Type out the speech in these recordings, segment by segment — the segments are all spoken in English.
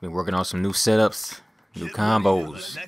Been working on some new setups, new combos.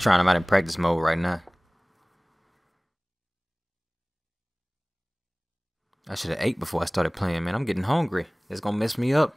Trying them out in practice mode right now. I should have ate before I started playing, man. I'm getting hungry. It's gonna mess me up.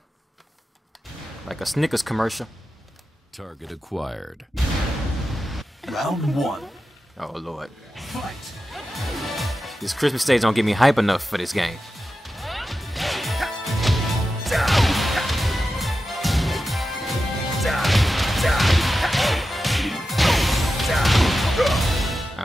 Like a Snickers commercial. Target acquired. Round one. Oh lord. Fight. This Christmas stage don't get me hype enough for this game.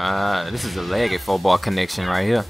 Ah, this is a leg at full ball connection right here.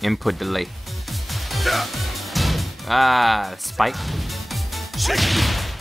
Input delay. Ah, spike.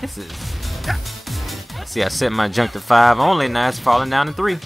This is. See, I set my jump to five only. Now it's falling down to three.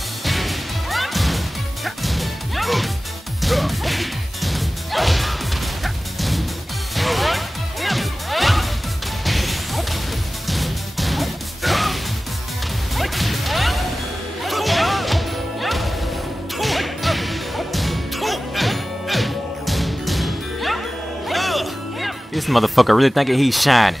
Motherfucker really thinking he's shining.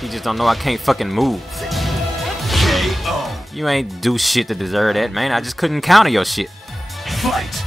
He just don't know I can't fucking move. You ain't do shit to deserve that, man. I just couldn't counter your shit. Fight.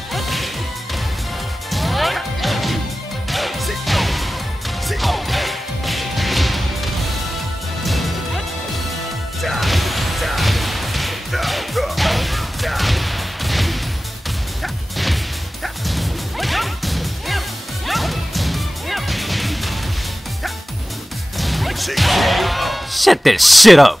That shit up.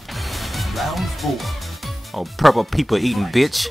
Round four. Oh, purple people eating bitch.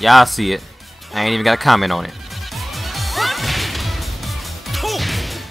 Y'all see it. I ain't even got a comment on it.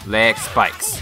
Leg spikes.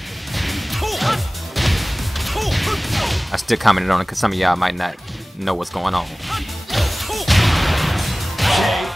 I still commented on it because some of y'all might not know what's going on.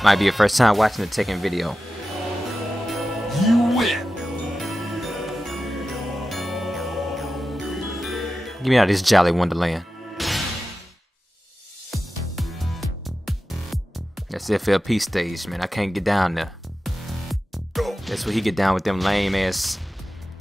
Might be your first time watching the Tekken video. You win. Get me out of this jolly wonderland. That's FLP stage, man. I can't get down there. That's where he get down with them lame ass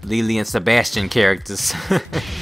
Lili and Sebastian characters.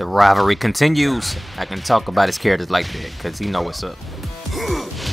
the rivalry continues. I can talk about his characters like that because he know what's up.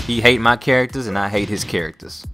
He hate my characters and I hate his characters.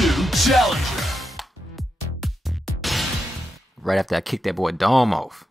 New challenger. Right after I kicked that boy Dom off.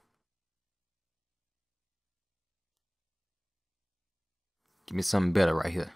Give me something better right here.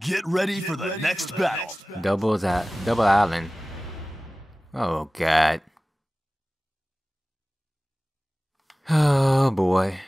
Get ready for the next battle. Doubles out, double island. Oh god. Oh boy.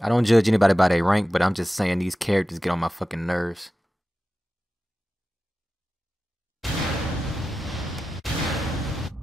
I don't judge anybody by their rank, but I'm just saying these characters get on my fucking nerves.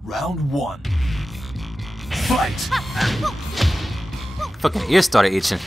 Round one. Fight. Fucking ear started itching.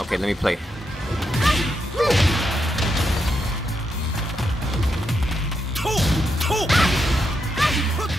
Okay, let me play.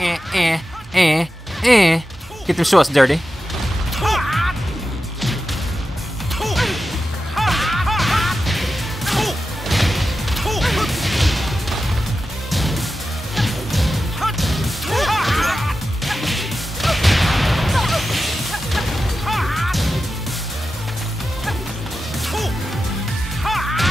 Eh, eh, eh, eh. Get them shorts dirty.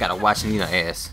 Gotta watch Nina ass.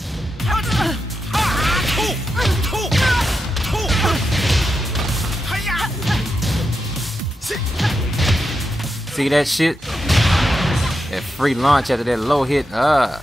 See that shit? That free launch after that low hit. Uh.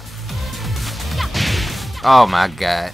Oh my god.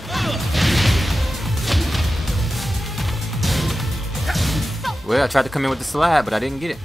Well, I tried to come in with the slide, but I didn't get it.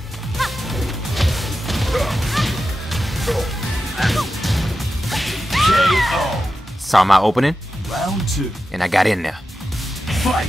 Saw my opening, Round two. and I got in there. Fight.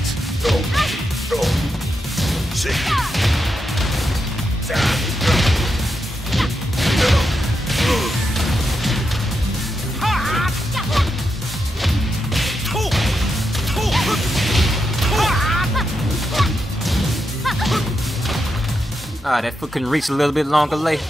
Ah, that foot couldn't reach a little bit longer late.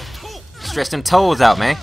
Stretch them toes out, man.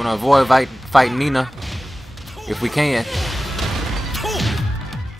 We want to avoid fight, fighting Nina if we can.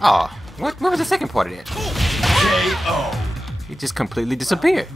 Oh, what, what was the second part of that? It just completely disappeared.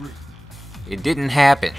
It didn't happen.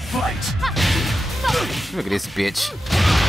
Look at this bitch.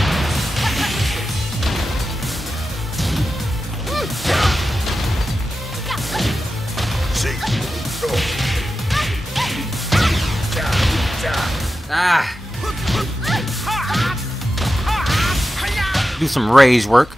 Some rage work.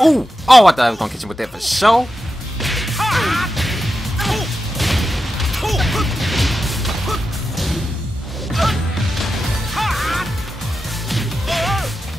Ooh. Oh, I thought I was gonna catch him with that for sure.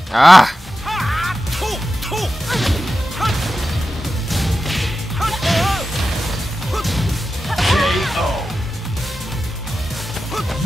Ah.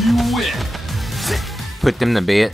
You win. Put them to bed.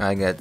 I got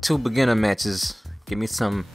two beginner matches. Give me some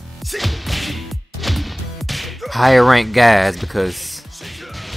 higher ranked guys because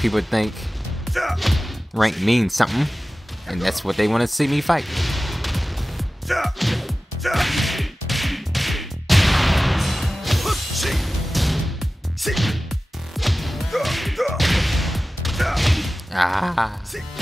people think rank means something, and that's what they want to see me fight. Ah.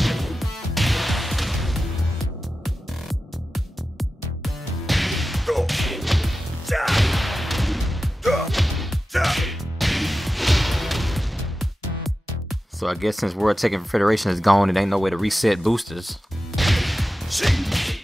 So I guess since World Tekken Federation is gone, it ain't no way to reset boosters.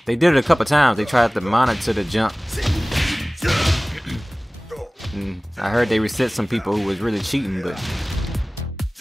They did it a couple times. They tried to monitor the jump. And I heard they reset some people who was really cheating, but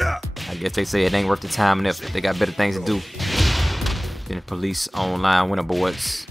I guess they say it ain't worth the time and effort. They got better things to do than police online winter boards.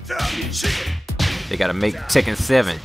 They gotta make Tekken 7,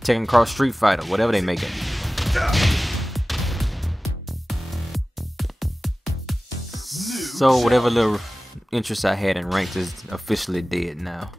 Tekken Cross Street Fighter, whatever they make it. So whatever little interest I had in ranked is officially dead now.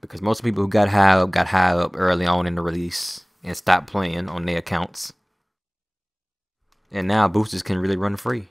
Because most people who got high up got high up early on in the release and stopped playing on their accounts. And now boosters can really run free.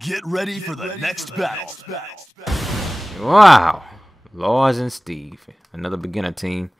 Get ready for the next battle. Wow. Lars and Steve, another beginner team.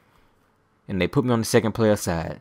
And they put me on the second player side.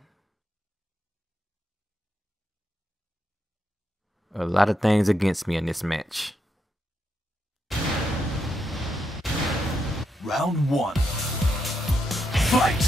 A lot of things against me in this match. Round one. Fight.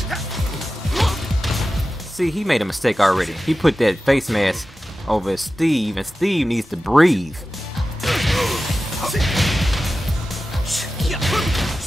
See, he made a mistake already. He put that face mask over Steve, and Steve needs to breathe.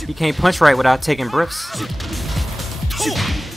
He can't punch right without taking breaths.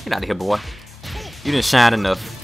Get out of here, boy. You didn't shine enough.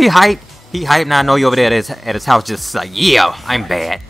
He hype. He hype. Now I know you over there at his, at his house just like, yeah, I'm bad.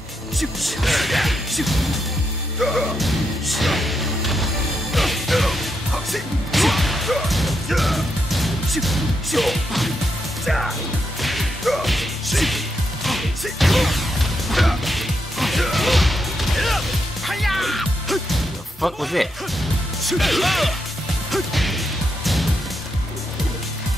The fuck was it?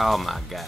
Oh my god.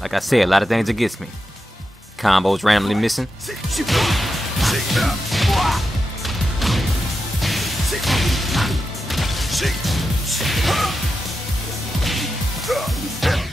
Like I said, a lot of things against me. Combos randomly missing.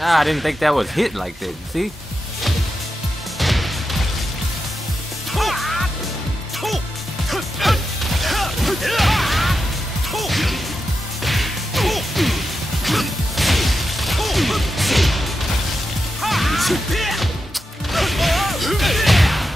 Ah, I didn't think that was hit like that. See?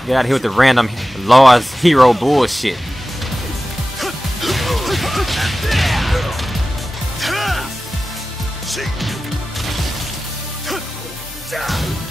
Get out of here with the random Laws hero bullshit.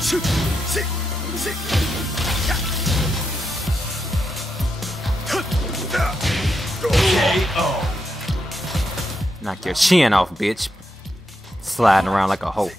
KO. Knock your chin off, bitch. Sliding around like a hoe.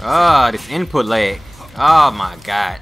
Ah, this input lag. Oh my god.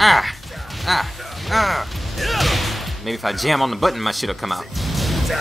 Ah, ah, ah. Maybe if I jam on the button, my shit'll come out. You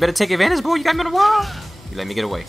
better take advantage, boy. You got me on the wall. You let me get away.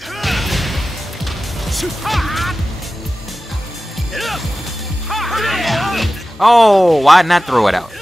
Oh, why not throw it out?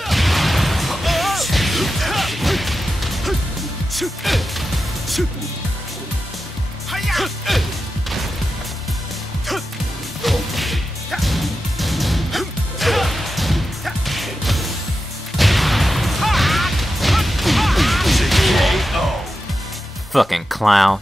Fucking clown.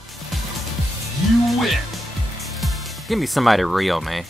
You win. Give me somebody real, man.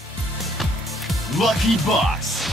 Lucky boss.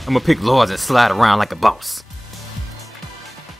I'm gonna pick lords and slide around like a boss.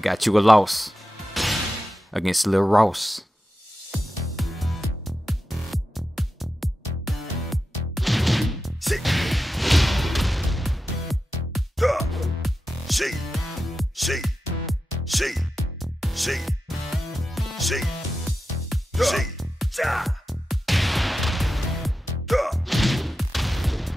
Got you a loss against Lil Ross.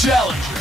Challenger.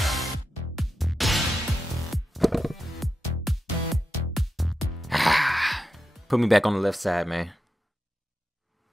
Put me back on the left side, man.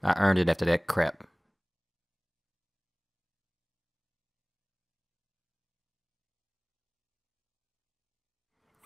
I earned it after that crap.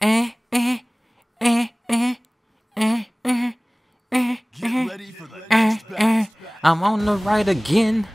Eh, eh, eh, eh, eh, eh, eh, Get ready for the eh, eh. I'm on the right again.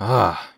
Ah.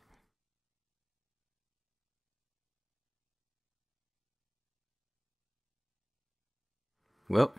Well,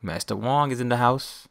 Master Wang is in the house.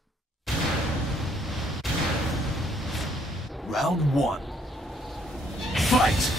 Round one. Fight.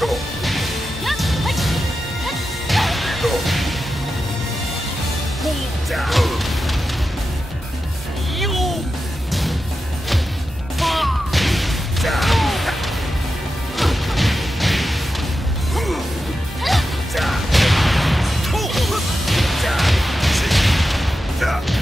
KO.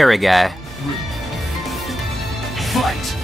Here we Fight.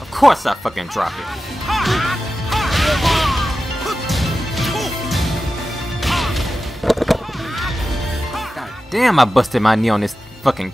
Of course I fucking drop it. God damn, I busted my knee on this fucking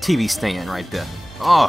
TV stand right there. Oh.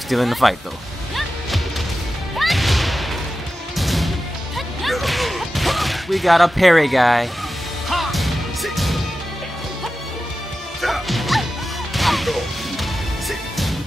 Still in the fight though. We got a parry guy.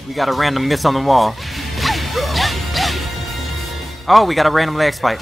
We got a random miss on the wall. Oh, we got a random leg spike.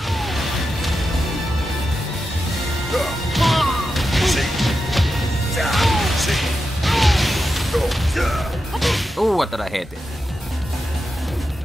Oh, I thought I had that.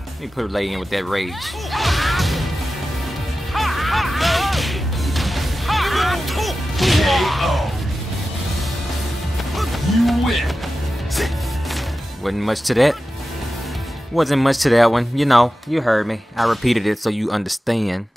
Let me put a leg in with that rage. You win. Wasn't much to that. Wasn't much to that one. You know, you heard me. I repeated it so you understand.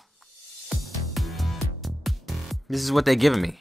This is what they're giving me.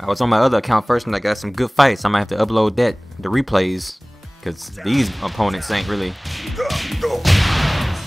I was on my other account first and I got some good fights. I might have to upload that, the replays. Because these opponents ain't really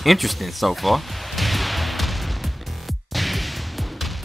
interesting so far.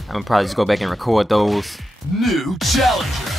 I'm gonna probably just go back and record those. New challenger.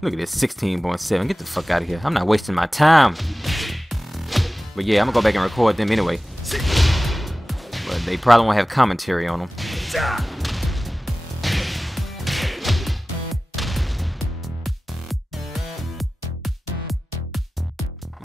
Look at this 16.7. Get the fuck out of here. I'm not wasting my time. But yeah, I'm gonna go back and record them anyway. But they probably won't have commentary on them.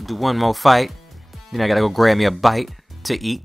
Do one more fight. Then I gotta go grab me a bite to eat.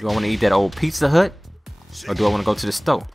Do I wanna eat that old Pizza Hut? Or do I wanna go to the store?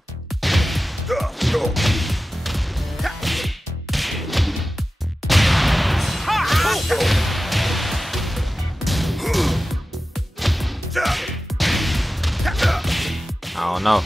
I don't know.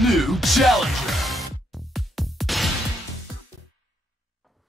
New challenger.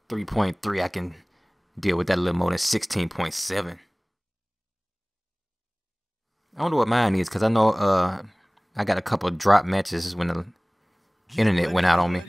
3.3, I can deal with that a little more than 16.7. I wonder what mine is, because I know uh, I got a couple of drop matches when the internet went out on me.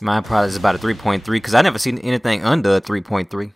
Mine probably is about a 3.3, because I never seen anything under a 3.3.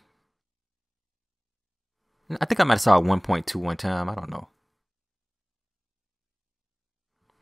I think I might have saw a 1.2 one time, I don't know.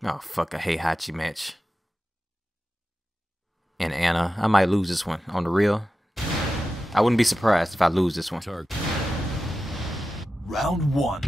Oh, fuck a Heihachi match. And Anna, I might lose this one on the real. I wouldn't be surprised if I lose this one. Target. Round one.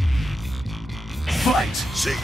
Fight. See.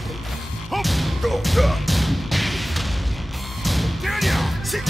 Go. Go. See.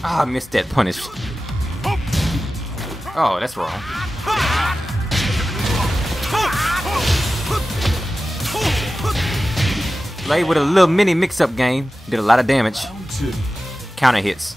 Ah, I missed that punish. Oh, that's wrong. Played with a little mini mix-up game. Did a lot of damage. Counter hits.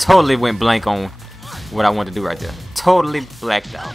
Totally went blank on what I wanted to do right there. Totally blacked out.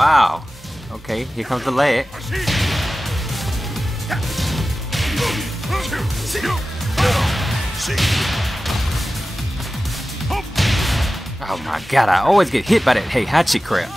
Wow. Okay, here comes the leg. Oh my god, I always get hit by that Heihachi crap.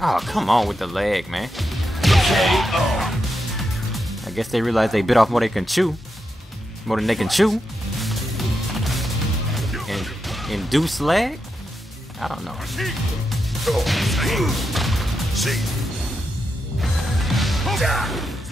Oh, come on with the leg, man. I guess they realize they bit off more than they can chew. More than they can chew. Induce lag? I don't know.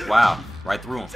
Wow, right through him.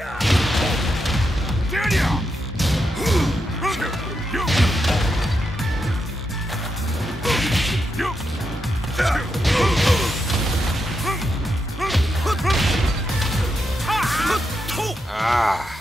Ah,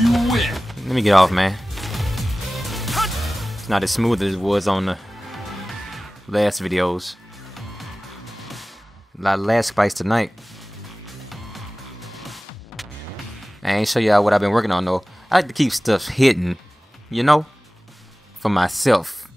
You win. let me get off, man. It's not as smooth as it was on the last videos. A lot last spice tonight. I ain't show y'all what I've been working on though. I like to keep stuff hidden, you know, for myself.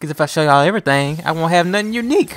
Cause if I show y'all everything, I won't have nothing unique.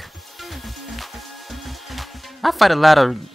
I fight a lot of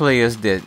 players that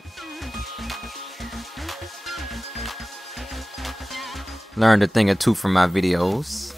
learned a thing or two from my videos.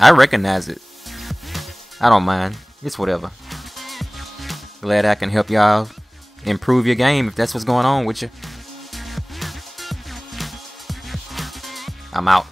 I recognize it. I don't mind. It's whatever. Glad I can help y'all improve your game if that's what's going on with you. I'm out.